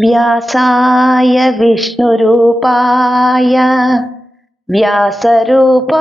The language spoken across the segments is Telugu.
व्यासाय विष्णुरूपाय व्यासरूपाय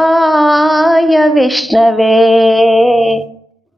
विष्णवे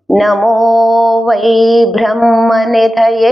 नमो वै ब्रह्मनिधये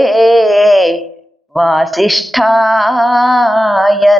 वासिष्ठाय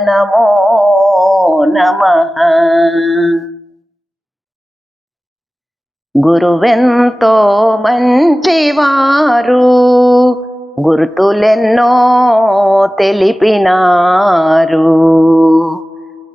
नमो नमः गुरुवेन्तो मञ्चिवारु గుర్తులెన్నో తెలిపినారు.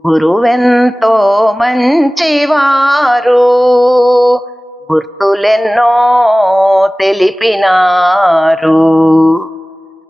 గురువెంతో మంచివారు. గుర్తులెన్నో తెలిపినారు.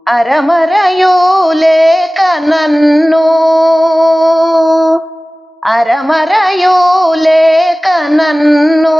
అరమరయో లేక నన్ను. అరమరయో లేక నన్ను.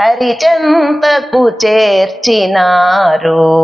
హరిచంతకు చేర్చినారు.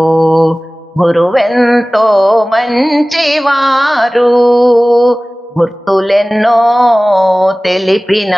గురువెంతో మంచివారు. గుర్తులెన్నో తెలిపినారు.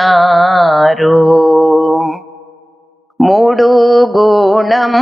మూడు గుణంబులను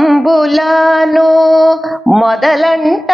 మొదలంట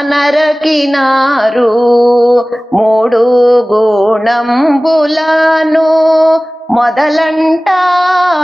నరకినారు. మూడు గుణంబులను మొదలంట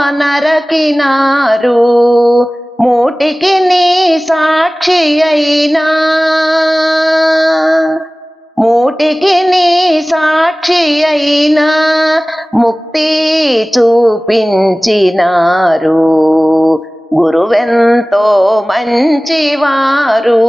నరకినారు. నోటికి నీ సాక్షి అయినా. మూటికి నీ సాక్షి అయినా ముక్తి చూపించినారు. గురువెంతో మంచివారు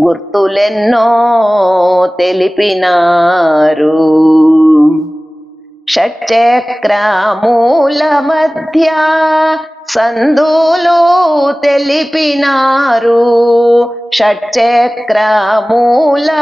గుర్తులెన్నో తెలిపినారు. షట్చక్రమూల మధ్య సందులు తెలిపినారు. షట్చక్రమూల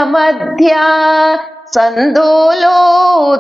మధ్య సందులు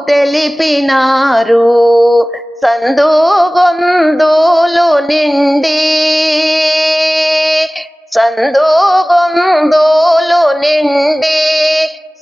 తెలిపినారు సందుగొందులు నిండి సందుగొందులు నిండి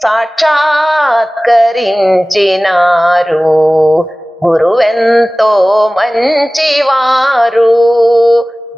సాక్షాత్కరించినారు. గురువెంతో మంచివారు.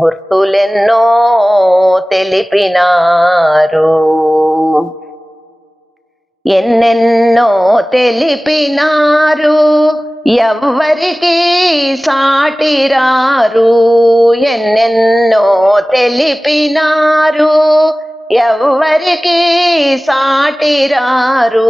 గుర్తులెన్నో తెలిపినారు. ఎన్నెన్నో తెలిపినారు. ఎవ్వరికి సాటిరారు ఎన్నెన్నో తెలిపినారు. ఎవ్వరికి సాటిరారు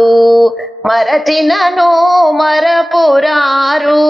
మరచినను మరపురారు.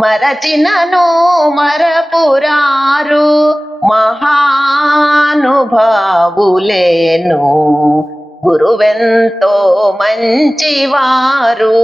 మరచినను మరపురారు మహానుభావులేను గురువెంతో మంచివారు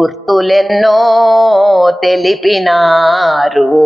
గుర్తులెన్నో తెలిపినారు.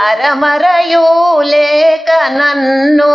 అరమరయూ లేక నన్ను.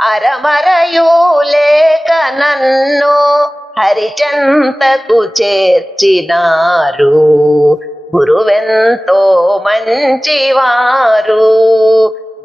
అరమరయో లేక నన్ను. హరిచంతకు చేర్చినారు. గురువెంతో మంచివారు.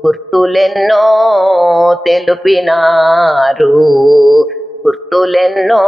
గుర్తులెన్నో తెలిపినారు. గుర్తులెన్నో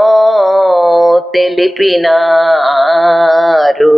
తెలిపినారు.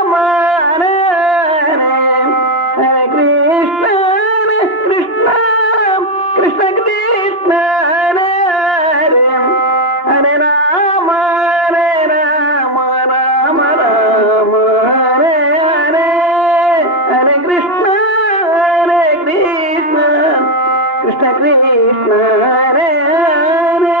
కృష్ణ కృష్ణ హరే హరే